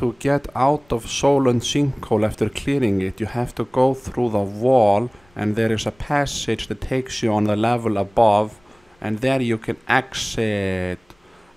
to get out of Soljund's sinkhole after clearing it, you have to go through the wall, and there is a passage that takes you on the level above, and there you can exit,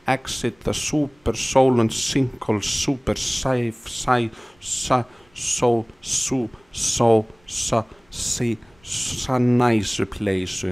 exit the super Soljund's sinkhole, super safe, si, sa, so, su, so, sa, si, sa nice place,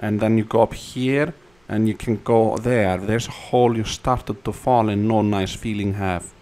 and then you go up here, and you can go there. There's a hole you started to fall in. No nice feeling have.